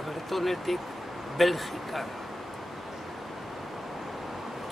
Abertonetik Belgikara.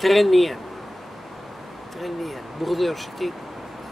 Trenien, trenien, Burdeosetik,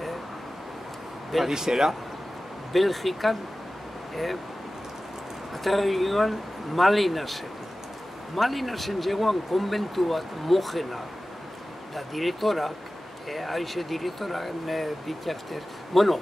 eh? Parisera. Belgikan, eh? atarra ginoan Malinasen. Malinasen zegoan konbentu bat mojena, da direktorak, eh, aize direktorak eh, bitartez. Bueno,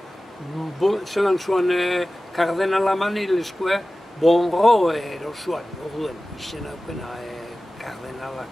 bo, zelan zuan eh, kardenala mani leskue, bonro erosuan, orduen, izena aukena eh, kardenalak.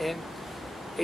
Eh?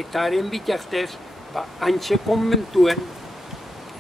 Eta haren bitartez, ba, antxe konbentuen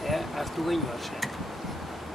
eh, hartu genioa zen.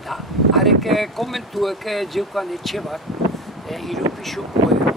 Da, harek eh, konbentuek eh, zeukan etxe bat, eh, irupixoko ero.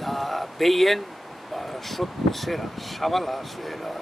Da, behien, ba, sot, zera, zabala, zera,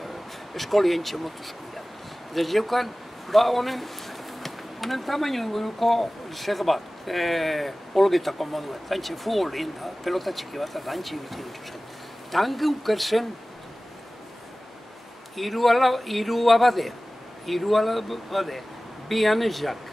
eskolien txemotuzkuia. Da, zeukan, ba, honen, honen tamaino inguruko zer bat, eh, olgetako moduen. Dantxe futbolin, da, pelota txiki bat, dantxe egiten dut zen. Dan geuker zen, hiru ala, hiru abade, hiru abade, bi anezak,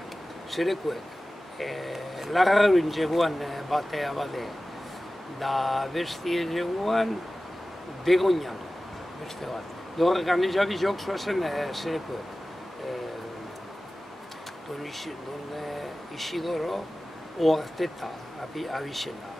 zerekuek, e, lagarruin zegoan e, bate abade, da besti zegoan begoinan, beste bat. Dorrek anezak bizok zuazen e, zerekuek. E, don, isi, don e, Isidoro Oarteta abi, abizena.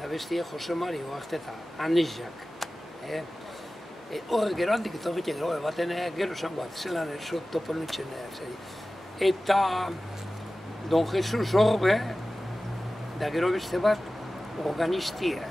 Da bestia Jose Mari Oarteta, anezak. Eh? E, hor gero handik etorritzen gero, baten eh, gero zango bat, zelan eso topo nutzen. eh, Eta Don Jesus Orbe, da gero beste bat, organistia,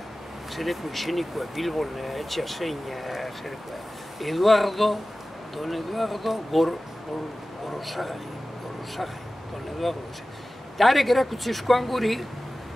zereko izenikoa, Bilbon eh, etxea zein zerekoa. Eduardo, Don Eduardo Gor, Gor, Gorosagari, Gorosagari, Don Eduardo. Eta arek erakutsi eskoan guri,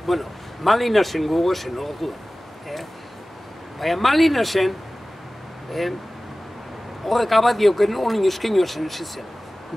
bueno, Malina zen gogo zen orduan. Eh? Baina Malina zen, eh, horrek abadioken honin eskenioa zen zitzen.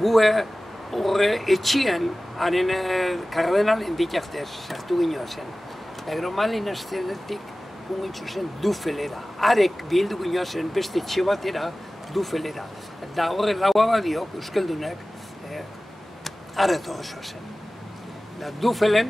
Gu eh, horre etxien, haren eh, kardenalen bitartez sartu ginoa zen. Eta gero Malina zenetik kungitzu zen dufelera. Arek bildu ginoa zen beste etxe batera dufelera. Eta horre lau abadiok, euskeldunek, eh, areto oso zen. Da dufelen,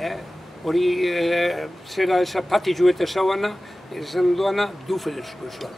eh, hori eh, zera eza patitzu eta zauana, esan duana dufelezko zuan.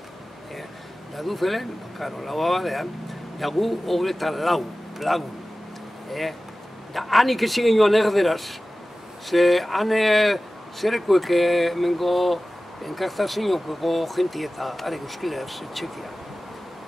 Eh, da dufelen, bakaro, lau abadean, da gu horretan lau, lagun. Eh, da hanik ezin genioan erderaz, ze han eh, zerekuek eh, mengo enkartazinoko jenti eta arek euskilez txekia.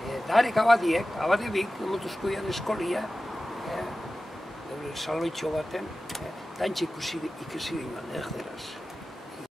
Eh, da arek abadiek, abadebik, emotuzkoian eskolia, eh, salbitxo baten, eh, dantxe ikusi, ikusi ginen erderaz.